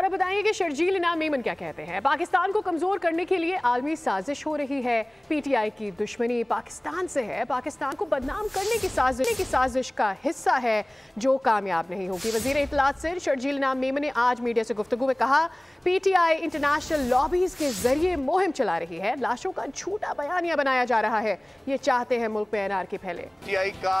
और अब बताइए कि शर्जील इनाम मेमन क्या कहते हैं। पाकिस्तान को कमज़ोर करने के लिए आलमी साजिश हो रही है। पीटीआई की दुश्मनी पाकिस्तान से है। पाकिस्तान को बदनाम करने की साजिश की साजिश का हिस्सा है, जो कामयाब नहीं होगी। वज़ीर इतलात सिर शर्जील इनाम मेमन ने आज मीडिया से गुफ्तु में कहा, पीटीआई इंटरनेशनल लॉबीज के ज़रिए मुहिम चला रही है। लाशों का झूठा बयानिया बनाया जा रहा है। ये चाहते हैं मुल्क में एनआर की फैले। पीटीआई का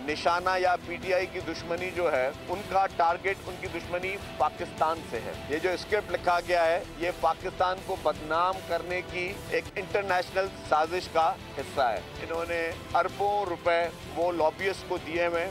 निशाना या पीटीआई की दुश्मनी जो है, उनका टारगेट उनकी दुश्मनी पाकिस्तान से है। ये जो स्क्रिप्ट लिखा गया है, ये पाकिस्तान को बदनाम करने की एक इंटरनेशनल साजिश का हिस्सा है। इन्होंने अरबों रुपए वो लॉबियस्ट को दिए हुए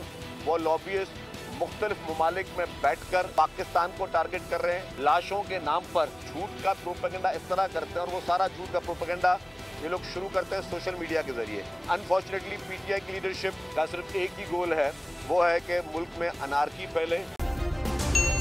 वो लॉबियस्ट मुख्तलिफ़ ममालिक में बैठ कर पाकिस्तान को टारगेट कर रहे हैं। लाशों के नाम पर झूठ का प्रोपेगेंडा इस तरह करते हैं और वो सारा झूठ का प्रोपेगेंडा ये लोग शुरू करते हैं सोशल मीडिया के ज़रिए। अनफॉर्चुनेटली पीटीआई की लीडरशिप का सिर्फ़ एक ही गोल है, वो है कि मुल्क में अनारकी फैले।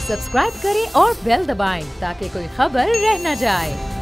सब्सक्राइब करें और बेल दबाएँ ताकि कोई खबर रह न जाए।